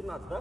17, да?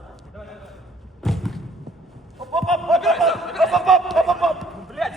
Оп-оп-оп-оп-оп-оп-оп-оп-оп! Блядь,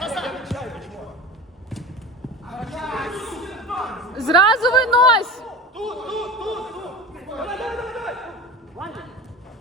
Зразу винось! Тут, тут, тут, тут! Давай, давай, давай, давай!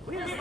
Вийди!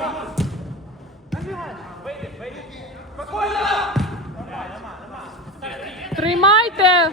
Спокійно! Тримайте!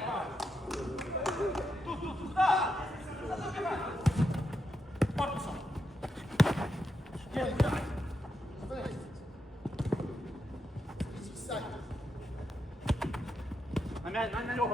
Hemen hemen yok.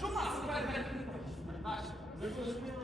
Çok az. Çok az.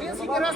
Він скільки раз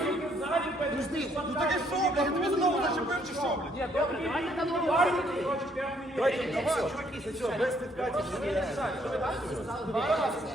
жди. Ну так і що, блядь? Я тобі знову зачепив чи що, блядь? Ні, добре, давайте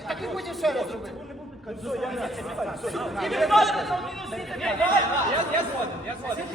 Так і будемо ще. Я згоден, я згоден.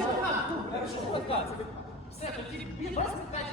Все, тоді блін, 25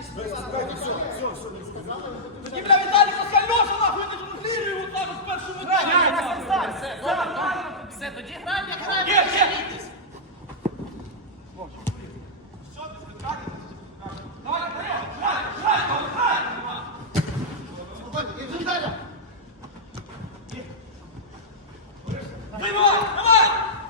Давайте, все, все, все, не сказали. Тоді, бля, Віталій, пускай Льоша нахуй не контролює його там в першому дні. Все, все, все.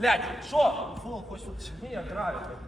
Блядь, що? Фол, хоч от Ні, я граю. Блядь.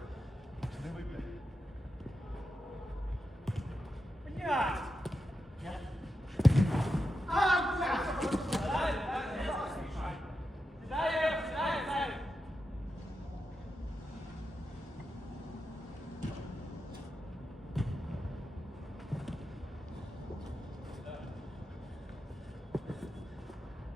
Блядь!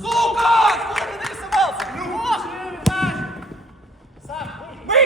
Сука! Куда ты нарисовался? Сам, мы!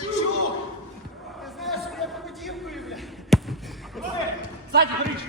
Ти чого? Ти знаєш, що я поведінкою, блядь. Сзади, горишь!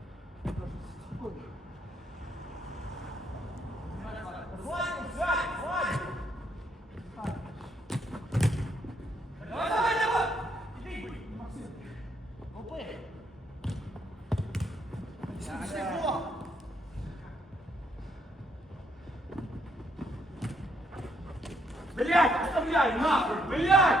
Блять, оставляй, нахуй, блять!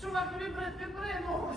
Чувак, тобі прибери ногу.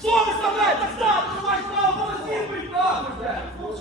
Що ви вставляєте? Так став, давай, став, молодці, блядь, нахуй, блядь!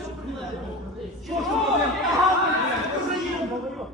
Що ж ви, ага, блядь, я вже їм говорю.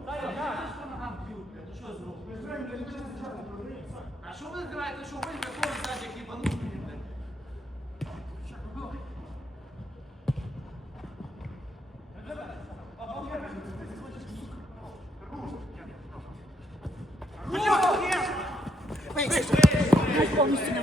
А що ви граєте, що ви такого?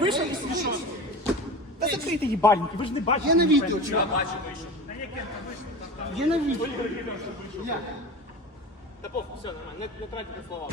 Вийшов і смішно. Та закрийте їбальники, ви ж не бачите. Є на відео, чувак. Є на відео. Та похуй, все, нормально, не, не тратите слова.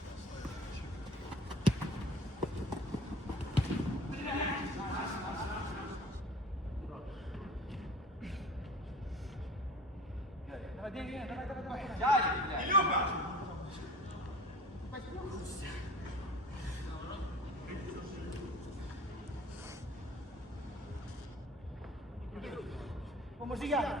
Поможи я.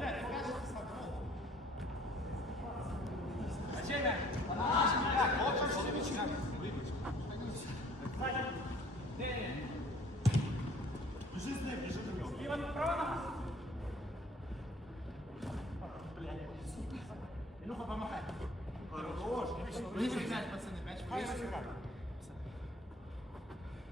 لا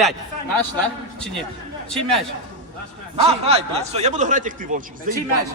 Блядь, наш, да? Чи ні? Чий м'яч? А, грай, блядь, все, я буду грати як ти, Вовчик. Чий м'яч?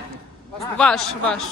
Ваш, ваш.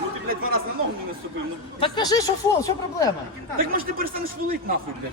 Ну ти, блядь, два рази на ногу не наступив. Ну. Так кажи, що фол, що проблема? Так може ти перестанеш валить нахуй, блядь.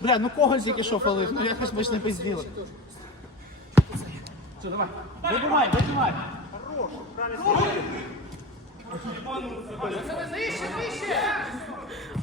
Бля, ну кого тільки що фалив, ну якось ми ж не пизділи. Все, давай. Вибивай, вибивай.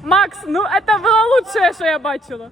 Макс, ну это было лучшее, що я бачила.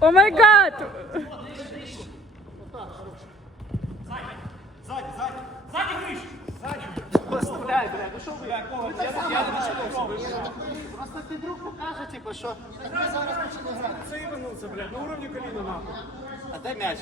О май гад! Оставляй, бля, ну що ви? Я не Просто ти друг покаже, типу, що ми зараз почали грати. Це ібануться, блядь, на уровні коліна нахуй. А де м'яч?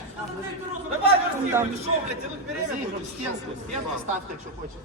Давай, Верстів, ти що, блядь, тянуть перемогу. стінку, стінку ставте, якщо хочеш.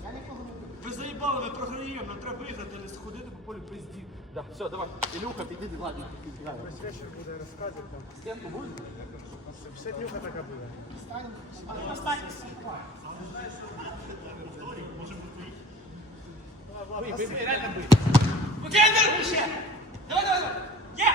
Ми програємо, нам треба виграти, а не сходити по полю пизді. Да, все, давай. Ілюха, підійди, ладно. Священ буде розказувати там. Стінку буде? Все днюха така буде. Бий, бий, бий, реально бий. Покендер! Давай, давай, давай! Є!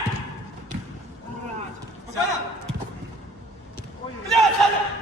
Спокійно!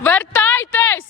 Вертайтесь!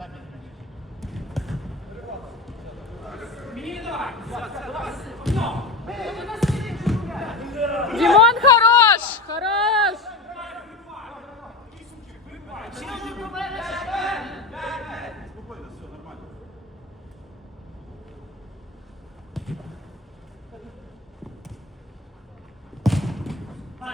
Jordania.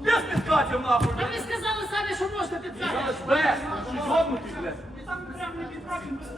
Без підкатів, нахуй! А ви сказали самі, що можна підказати. Без! Жоднутий, блядь!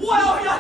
Ой, ой, я!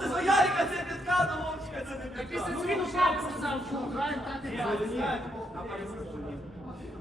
Це за Ярика це підкат, а Вовчика це не Після підкат. зміну шапку сказав, що граємо так і.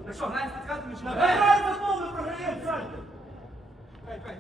Так що, граємо з підкатами чи не граємо? футбол, ми програємо, сядьте! Стан,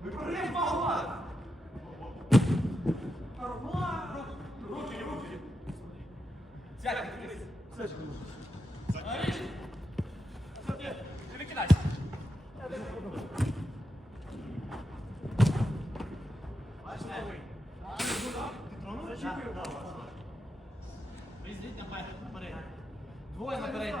Двоє на передній.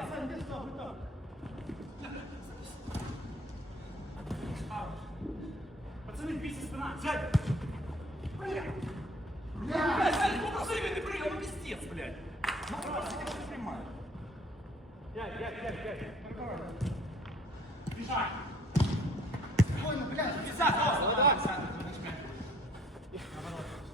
Пацани, бійся спина. Сядь.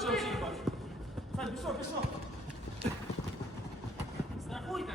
Бля, ну що взагалі не бачу. Сань, пішов, пішов. Страхуйте.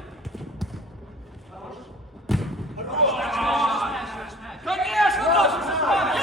Конечно, должен забрати!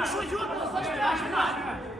Ви що, йобнули, за що?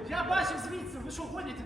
Я бачив звідси, ви що гоніте?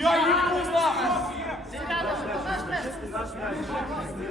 Я їбу нахуй!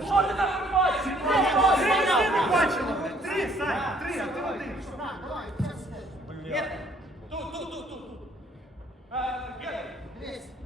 Що ти там робиш? Три, Сань, три, а ти один. Тут, тут, тут, тут, тут. Е, Геля,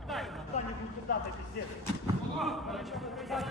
Дай, Саня будет кидати, пиздец. Блядь,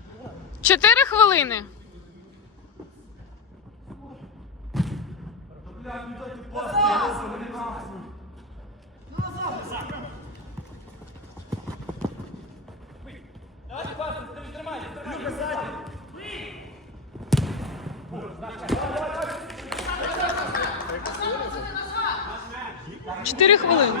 4 хвилини.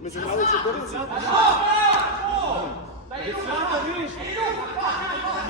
Ми зіграли 14? Від свята вийшло!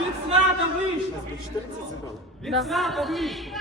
Від свята вийшло! 14 зіграли. Від свята вийшло!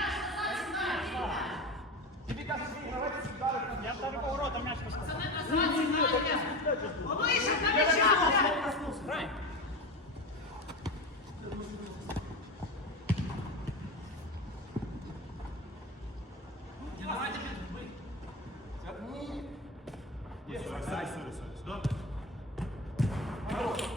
Я вдарив по воротам м'яч пішов. Ні, ні, ні, так я спитаю. Вийшов на!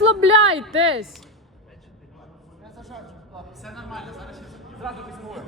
Не розслабляйтесь. Зразу письмове.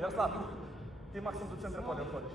Ярослав, ти максимум до центру поля входиш.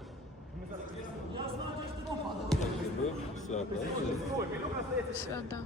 Все, да.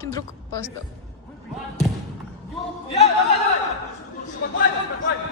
Кіндрук пас дав. Я, давай, давай! Спокойно, спокойно!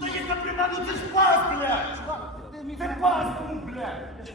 Та яка пряма, ну це ж пас, блядь! Це пас, ну, блядь!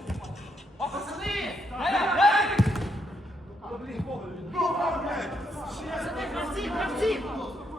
О, пацани! Дай, дай! Гравці, гравці!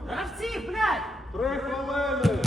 Гравці, блядь! Три хвилини.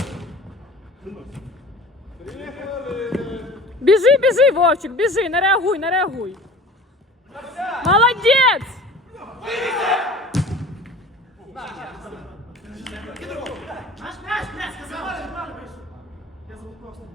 Три хвилини. Біжи, біжи, Вовчик, біжи, не реагуй, не реагуй. Молодець! Наш мяч, блядь, сказав! Да, блядь! Ви заїбали!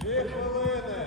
Дві хвилини.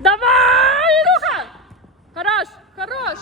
Давай, Илюха! Хорош, хорош!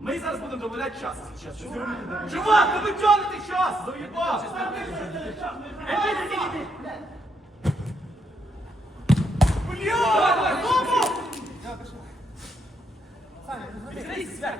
Ми зараз будемо добавляти час. Чувак, ну ви тягнете час! Заїбав! Бля! Давай, давай, Відкрийся, Свят!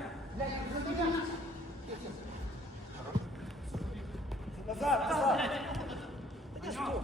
Сорок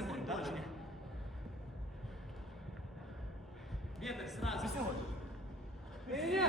секунд, да, чи ні? Сразу. Сьогодні. Ні, ні, ні.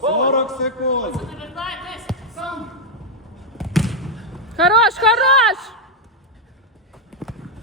Сорок секунд. Хорош, хорош!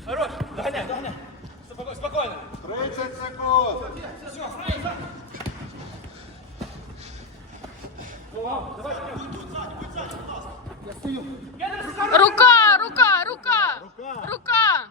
Хорош, догоняй, догоняй. Спокойно. 30 секунд. Все, все, все, Рука, рука, рука! Рука!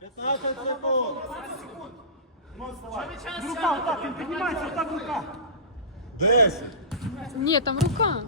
15 секунд. Рука, отак, він піднімається, отак рука. 10. Ні, там рука.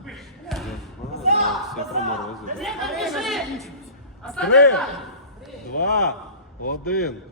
Все проморозили. Біжи! 3, 2, 1.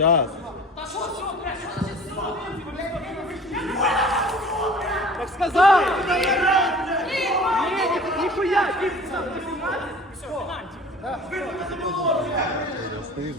Час. Так сказав! Стоїть